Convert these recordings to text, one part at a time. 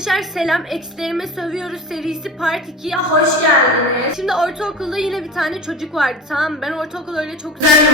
Arkadaşlar selam eksilerime sövüyoruz serisi part 2'ye hoş geldiniz. Şimdi ortaokulda yine bir tane çocuk vardı tamam? Ben ortaokul öyle çok güzel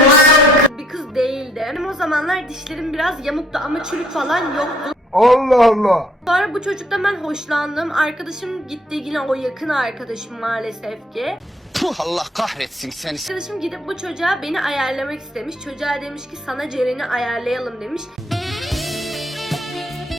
bir kız değildim. Benim o zamanlar dişlerim biraz yamuktu ama çürük falan yoktu. Allah Allah. Sonra bu çocuktan ben hoşlandım. Arkadaşım gitti yine o yakın arkadaşım maalesef ki. Puh Allah kahretsin seni. Arkadaşım gidip bu çocuğa beni ayarlamak istemiş. Çocuğa demiş ki sana Ceren'i ayarlayalım demiş.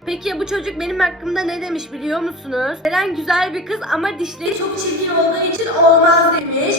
Peki ya bu çocuk benim hakkımda ne demiş biliyor musunuz? Ceren güzel bir kız ama dişleri çok çirkin olduğu için olmaz demiş.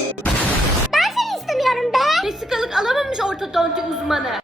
Ben seni istemiyorum be. Vesikalık alamamış ortodonti uzmanı.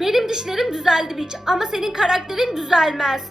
Benim dişlerim düzeldi biç ama senin karakterin düzelmez.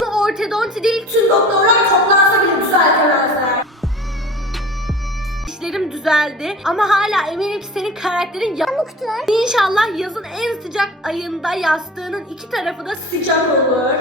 Bu ortodonti değil tüm doktorlar toplansa bile düzeltemezler. Düzeldi ama hala eminim ki senin karakterin Yamuktur. İnşallah yazın en sıcak ayında yastığının iki tarafı da sıcak olur.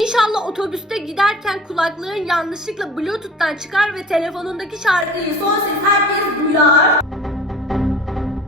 İnşallah otobüste giderken kulaklığın yanlışlıkla bluetooth'tan çıkar ve telefonundaki şarkıyı son ses herkes duyar.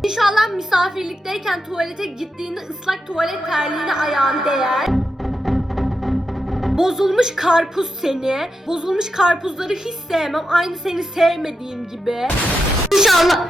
İnşallah misafirlikteyken tuvalete gittiğinde ıslak tuvalet terliğine ayağın değer. Bozulmuş karpuz seni. Bozulmuş karpuzları hiç sevmem. Aynı seni sevmediğim gibi. İnşallah